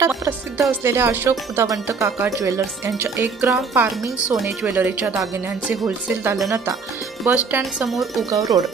महाराष्ट्रात प्रसिद्ध असलेल्या अशोक उदावंत काका ज्वेलर्स यांच्या एक ग्राम फार्मिंग सोने ज्वेलरीच्या दागिन्यांचे होलसेल दालन आता बस स्टँड समोर Ugaon road.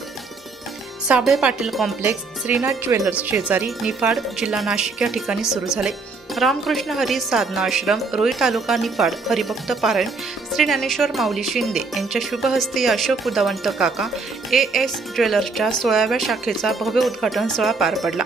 Sable Patil complex Shrinath jewellers शेजारी निफाड जिल्हा नाशिक या ठिकाणी सुरू झाले. रामकृष्ण हरी साधना आश्रम रोई तालुका निफाड हरिभक्त पारायण श्री ज्ञानेश्वर माऊली शिंदे यांच्या शुभहस्ते अशोक उदावंत काका ए एस ज्वेलर्सच्या सोळाव्या शाखेचा भव्य उद्घाटन सोहळा पार पडला.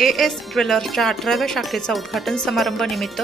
ए एस ज्वेलर्सच्या अठराव्या शाखेचा उद्घाटन समारंभ निमित्त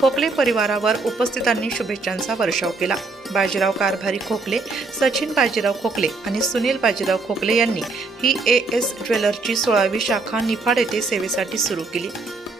खोकले परिवारावर उपस्थितांनी शुभेच्छांचा वर्षाव केला. बाजीराव कारभारी खोकले सचिन बाजीराव खोकले आणि सुनील बाजीराव खोकले यांनी ही ए एस ज्वेलर्सची सोळावी शाखा निफाड येथे सेवेसाठी सुरू केली.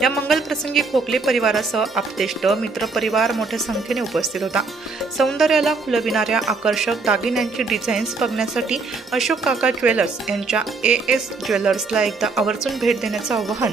या मंगलप्रसंगी खोकले परिवारासह आपतेष्ट मित्रपरिवार मोठ्या संख्येने उपस्थित होता. सौंदर्याला खुलविणाऱ्या आकर्षक दागिन्यांची डिझाईन्स बघण्यासाठी अशोक काका ज्वेलर्स यांच्या ए एस ज्वेलर्सला एकदा आवर्जून भेट देण्याचं आवाहन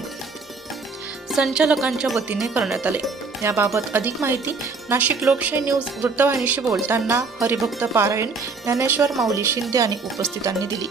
संचालकांच्या वतीने करण्यात आले. याबाबत अधिक माहिती नाशिक लोकशाही न्यूज वृत्तवाहिनीशी बोलताना हरिभक्त पारायण ज्ञानेश्वर माऊली शिंदे आणि उपस्थितांनी दिली.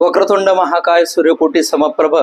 वक्रतुंड महाकाय सूर्यकोटी समप्रभ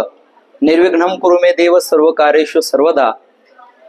निर्विघ्न कुरु मे देव सर्व कार्येषु सर्वदा।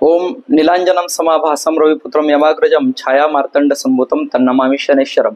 ओम निलांजनम समाभासम रविपुत्रम यमाग्रजम छाया मार्तंड संभूतम तन्नमामी शनेश्वरम।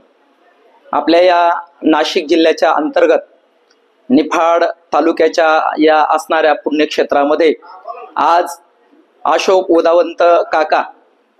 आपल्या या नाशिक जिल्ह्याच्या अंतर्गत निफाड तालुक्याच्या या असणाऱ्या पुण्यक्षेत्रामध्ये आज अशोक उदावंत काका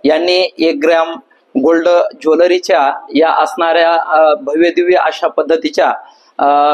यांनी एक ग्रॅम गोल्ड ज्वेलरीच्या या असणाऱ्या भव्यदिव्य अशा पद्धतीच्या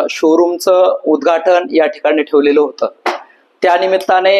शोरूमचं उद्घाटन या ठिकाणी ठेवलेलं होतं. त्या निमित्ताने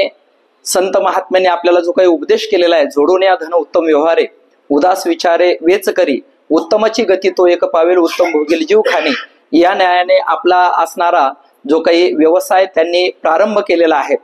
संत महात्म्याने आपल्याला जो काही उपदेश केलेला आहे जोडून या धन उत्तम व्यवहारे उदास विचारे वेच करी उत्तमाची गती तो एक पावेल उत्तम भोगील जीव खाणे या न्यायाने आपला असणारा जो काही व्यवसाय त्यांनी प्रारंभ केलेला आहे.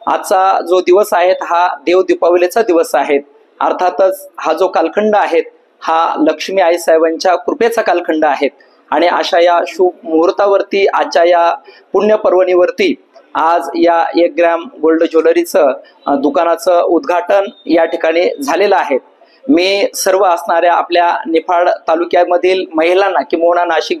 आजचा जो दिवस आहे हा देव दीपावलीचा दिवस आहे. अर्थातच हा जो कालखंड आहे हा लक्ष्मी आई साहेबांच्या कृपेचा कालखंड आहे. आणि अशा या शुभ मुहूर्तावरती आजच्या या पुण्यपर्वणीवरती आज या एक ग्रॅम गोल्ड ज्वेलरीचं दुकानाचं उद्घाटन या ठिकाणी झालेलं आहे. मी सर्व असणाऱ्या आपल्या निफाड तालुक्यामधील महिलांना किंवा नाशिक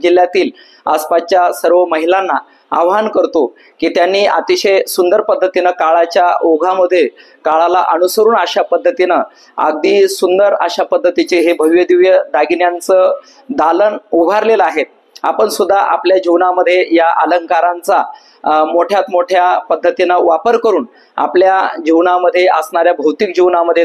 जिल्ह्यातील आसपासच्या सर्व महिलांना आवाहन करतो की त्यांनी अतिशय सुंदर पद्धतीनं काळाच्या ओघामध्ये काळाला अनुसरून अशा पद्धतीनं अगदी सुंदर अशा पद्धतीचे हे भव्य दिव्य दागिन्यांचं दालन उभारलेलं आहे. आपण सुद्धा आपल्या जीवनामध्ये या अलंकारांचा मोठ्यात मोठ्या पद्धतीनं वापर करून आपल्या जीवनामध्ये असणाऱ्या भौतिक जीवनामध्ये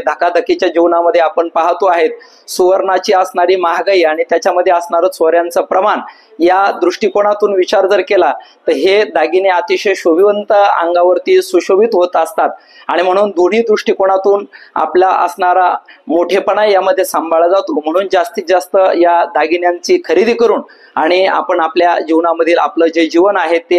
धकाधकीच्या जीवनामध्ये आपण पाहतो आहेत. सुवर्णाची असणारी महागाई आणि त्याच्यामध्ये असणारं चोऱ्यांचं प्रमाण या दृष्टिकोनातून विचार जर केला तर हे दागिने अतिशय शोभिवंत अंगावरती सुशोभित होत असतात. आणि म्हणून दोन्ही दृष्टिकोनातून आपला असणारा मोठेपणा यामध्ये सांभाळला जातो. म्हणून जास्तीत जास्त या दागिन्यांची खरेदी करून आणि आपण आपल्या जीवनामधील आपलं जे जीवन आहे ते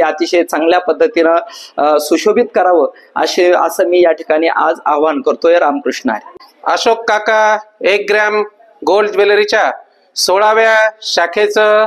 अतिशय चांगल्या पद्धतीनं सुशोभित करावं असे असं मी या ठिकाणी आज आवाहन करतोय रामकृष्ण आहे. अशोक काका एक ग्रॅम गोल्ड ज्वेलरीच्या सोळाव्या शाखेचं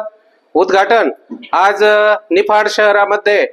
उद्घाटन. आज निफाड शहरामध्ये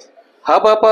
हबप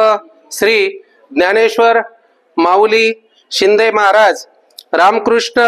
श्री ज्ञानेश्वर माऊली शिंदे महाराज रामकृष्ण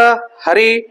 हरी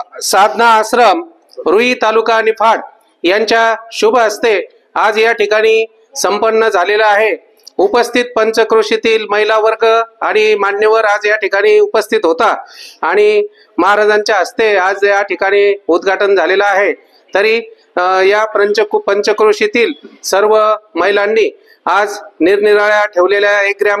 साधना आश्रम रुई तालुका निफाड यांच्या शुभ हस्ते आज या ठिकाणी संपन्न झालेला आहे. उपस्थित पंचक्रोशीतील महिला वर्ग आणि मान्यवर आज या ठिकाणी उपस्थित होता आणि महाराजांच्या हस्ते आज या ठिकाणी उद्घाटन झालेलं आहे. तरी या पंच पंचक्रोशीतील सर्व महिलांनी आज निरनिराळ्या ठेवलेल्या एक ग्रॅम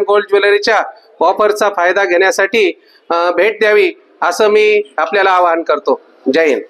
गोल्ड ज्वेलरीच्या ऑफरचा फायदा घेण्यासाठी भेट द्यावी असं मी आपल्याला आवाहन करतो. जय हिंद.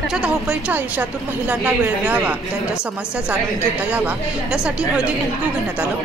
रोजच्या धावपळीच्या आयुष्यातून महिलांना वेळ मिळावा त्यांच्या समस्या जाणून घेता यावा यासाठी हळदी कुंकू घेण्यात आलं.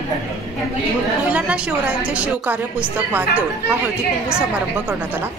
महिलांना शिवरायांचे शिवकार्य पुस्तक वाण देऊन हा हळदी कुंकू समारंभ करण्यात आला.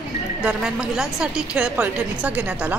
दरम्यान महिलांसाठी खेळ पैठणीचा घेण्यात आला.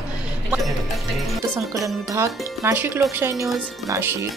संकलन विभाग नाशिक लोकशाही न्यूज नाशिक.